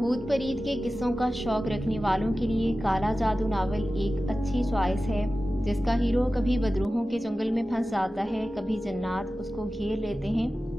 भूत परीत के किस्सों का शौक रखने वालों के लिए काला जादू नावल एक अच्छी चॉइस है, जिसका हीरो कभी बदरूहों के जंगल में फंस जाता है, कभी जन्नात उसको घेर लेते हैं।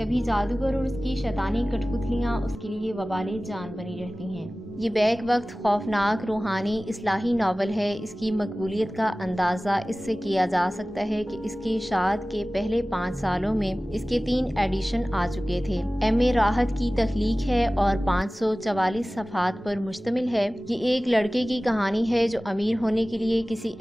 कभी जादूगर और उसकी शैतानी कठपुतलियाँ उसके लिए वबाले जान बनी रहती हैं। ये बैक वक्त खौफनाक रूहानी इसलाही नावल है। इसकी मकबूलियत का अंदाज़ा इससे किया जा सकता है कि इसकी शाद के पहले पाँच सालों में इसके तीन एडिशन आ चुके थे। एम ए राहत की तख्लीक है और पाँच सौ चवालीस सफ़ात पर मुश्तमिल है। ये एक लड़के की कहानी है जो अमीर होने के लिए किसी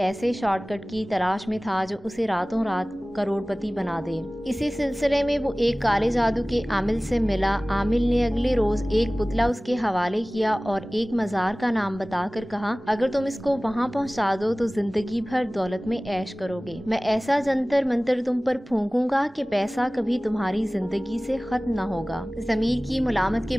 ऐसे शॉर्टकट की तलाश में था जो उसे रातों रात करोड़पति बना दे। इसी सिलसिले में वो एक काले जादू के आमिल से मिला। आमिल ने अगले रोज एक पुतला उसके हवाले किया और एक मज़ार का नाम बताकर कहा, अगर तुम इसको वहाँ पहुँचा दो तो ज़िंदगी भर दौलत में ऐश करोगे। मैं ऐसा जंतर मंतर तुम पर फूकूँगा कि पैसा कभी तुम्हारी ज़िंदगी से खत्म न होगा। जमीर की मुलामत के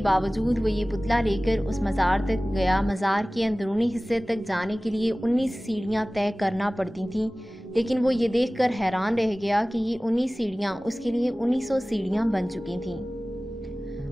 बावजूद वो ये पुतला लेकर उस मज़ार तक गया। मज़ार के अंदरूनी हिस्से तक जाने के लिए उन्नीस सीढ़ियाँ तय करना पड़ती थी। लेकिन वो ये देखकर हैरान रह गया कि ये उन्नीस सीढ़ियाँ, उसके लिए उन्नीस सौ सीढ़ियाँ बन चुकी थीं।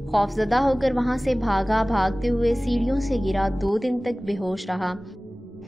खौफजदा होकर वहाँ से भागा भागते हुए सीढ़ियों से गिरा दो दिन तक बेहोश रहा।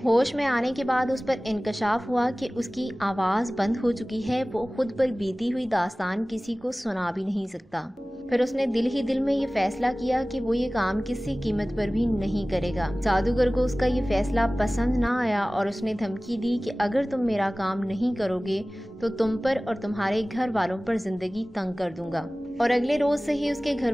होश में आने के बाद उस पर इंकशाफ हुआ कि उसकी आवाज़ बंद हो चुकी है, वो खुद पर बीती हुई दास्तान किसी को सुना भी नहीं सकता। फिर उसने दिल ही दिल में ये फैसला किया कि वो ये काम किसी कीमत पर भी नहीं करेगा। जादूगर को उसका ये फैसला पसंद ना आया और उसने धमकी दी कि अगर तुम मेरा काम नहीं करोगे तो तुम पर और तुम्हारे घर वालों पर ज़िंदगी तंग कर दूँगा। और अगले रोज से ही उसके घर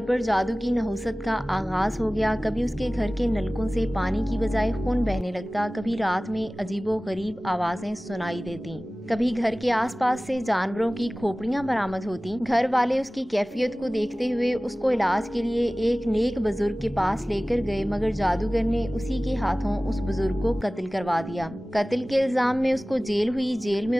पर जादू की नहुसत का आगाज़ हो गया। कभी उसके घर के नलकों से पानी की बजाय खून बहने लगता। कभी रात में अजीबो गरीब आवाज़ें सुनाई देती। कभी घर के आसपास से जानवरों की खोपड़ियाँ बरामद होती। घर वाले उसकी कैफियत को देखते हुए उसको इलाज के लिए एक नेक बुज़ुर्ग के पास लेकर गए, मगर जादूगर ने उसी के हाथों उस बुज़ुर्ग को कत्ल करवा दिया। कत्ल के इल्ज़ाम में उसको जेल हुई। जेल में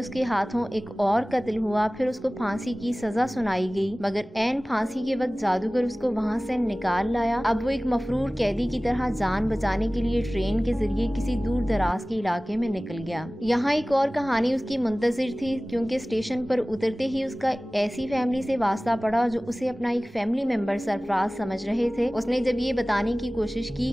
उसके हाथों एक और कत्ल हुआ। फिर उसको फांसी की सजा सुनाई गई, मगर एन फांसी के वक्त जादूगर उसको वहाँ से निकाल लाया। अब वो एक मफरूर कैदी की तरह जान बचाने के लिए ट्रेन के ज़रिए किसी दूर दराज के इलाके में निकल गया। यहाँ एक और कहानी उसकी मुंतजर थी क्योंकि स्टेशन पर उतरते ही उसका ऐसी फैमिली से वास्ता पड़ा जो उसे अपना एक फैमिली मेंबर सरफराज समझ रहे थे। उसने जब ये बताने की कोशिश की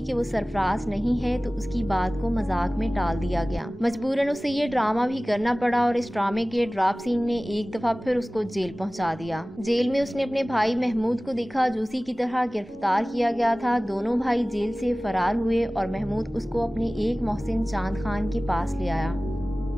कि वो सरफराज नहीं है तो उसकी बात को मज़ाक में टाल दिया गया। मजबूरन उसे ये ड्रामा भी करना पड़ा और इस ड्रामे के ड्राप सीन ने एक दफ़ा फिर उसको जेल पहुँचा दिया। जेल में उसने अपने भाई महमूद को देखा जो उसी की तरह गिरफ़्तार किया गया था। दोनों भाई जेल से फरार हुए और महमूद उसको अपने एक मोहसिन चाँद खान के पास ले आया।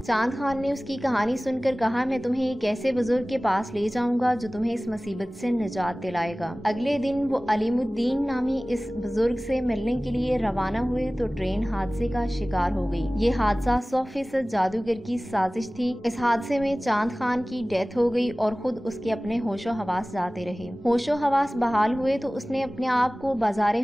चाँद खान ने उसकी कहानी सुनकर कहा, मैं तुम्हें एक ऐसे बुज़ुर्ग के पास ले जाऊँगा जो तुम्हें इस मुसीबत से निजात दिलाएगा। अगले दिन वो अलीमुद्दीन नामी इस बुज़ुर्ग से मिलने के लिए रवाना हुए तो ट्रेन हादसे का शिकार हो गई। ये हादसा सौ फ़ीसद जादूगर की साजिश थी। इस हादसे में चाँद खान की डेथ हो गई और खुद उसके अपने होशो हवास जाते रहे। होशो हवास बहाल हुए तो उसने अपने आप को बाज़ार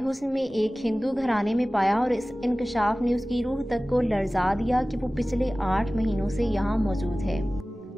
हुसन में एक हिंदू घराने में पाया और इस इंकशाफ ने उसकी रूह तक को लर्जा दिया कि वो पिछले आठ महीने महीनों से यहाँ मौजूद है।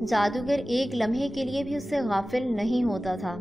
जादूगर एक लम्हे के लिए भी उससे गाफिल नहीं होता था।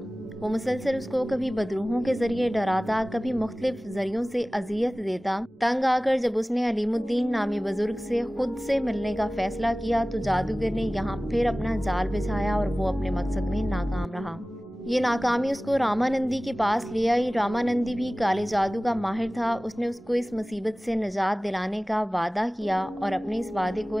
वो मुसलसल उसको कभी बदरूहों के ज़रिए डराता, कभी मुख्तलिफ़ जरियों से अजियत देता। तंग आकर जब उसने अलीमुद्दीन नामी बुज़ुर्ग से खुद से मिलने का फैसला किया तो जादूगर ने यहाँ फिर अपना जाल बिछाया और वो अपने मकसद में नाकाम रहा। ये नाकामी उसको रामानंदी के पास ले आई। रामानंदी भी काले जादू का माहिर था। उसने उसको इस मुसीबत से निजात दिलाने का वादा किया और अपने इस वादे को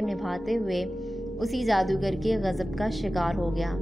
निभाते हुए उसी जादूगर के गज़ब का शिकार हो गया।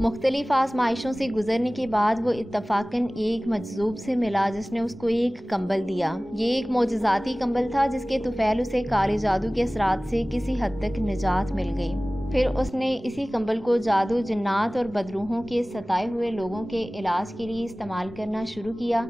मुख्तलिफ़ आजमाइशों से गुजरने के बाद वो इतफाकन एक मजजूब से मिला जिसने उसको एक कंबल दिया। ये एक मोजाती कंबल था जिसके तुफैल उसे काले जादू के असरात से किसी हद तक निजात मिल गई। फिर उसने इसी कंबल को जादू, जन्नात और बदरूहों के सताए हुए लोगों के इलाज के लिए इस्तेमाल करना शुरू किया।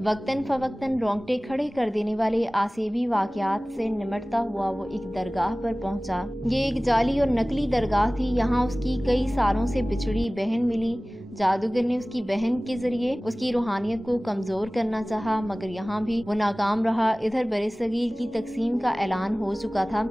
वक्तन फ़वक्तन रोंगटे खड़े कर देने वाले आसेबी वाक़ात से निमटता हुआ वो एक दरगाह पर पहुँचा। ये एक जाली और नकली दरगाह थी। यहाँ उसकी कई सालों से बिछड़ी बहन मिली। जादूगर ने उसकी बहन के ज़रिए उसकी रूहानियत को कमज़ोर करना चाहा, मगर यहाँ भी वो नाकाम रहा। इधर बरसगीर की तकसीम का ऐलान हो चुका था।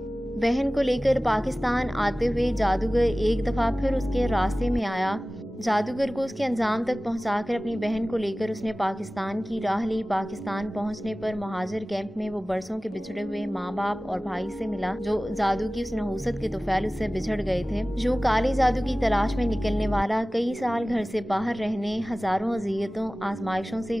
बहन को लेकर पाकिस्तान आते हुए जादूगर एक दफ़ा फिर उसके रास्ते में आया। जादूगर को उसके अंजाम तक पहुंचाकर अपनी बहन को लेकर उसने पाकिस्तान की राह ली। पाकिस्तान पहुँचने पर महाजर कैंप में वो बरसों के बिछड़े हुए माँ बाप और भाई से मिला, जो जादू की उस नहूसत के तुफैल उससे बिछड़ गए थे। जो काले जादू की तलाश में निकलने वाला, कई साल घर से बाहर रहने, हज़ारों अजियतों, आजमाइशों से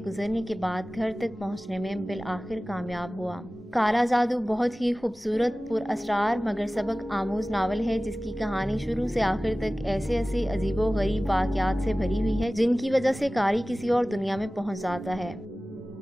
गुजरने के बाद घर तक पहुँचने में बिल आखिर कामयाब हुआ। काला जादू बहुत ही खूबसूरत पुरअसरार मगर सबक आमोज नावल है, जिसकी कहानी शुरू से आखिर तक ऐसे ऐसे अजीबो गरीब वाक़ात से भरी हुई है, जिनकी वजह से कारी किसी और दुनिया में पहुँच जाता है।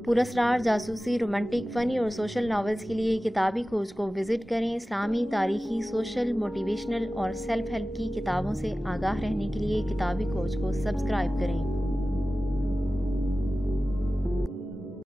पुरस्कार जासूसी, रोमांटिक, फ़नी और सोशल नावल्स के लिए किताबी खोज को विज़िट करें। इस्लामी, तारीखी, सोशल, मोटिवेशनल और सेल्फ हेल्प की किताबों से आगाह रहने के लिए किताबी खोज को सब्सक्राइब करें।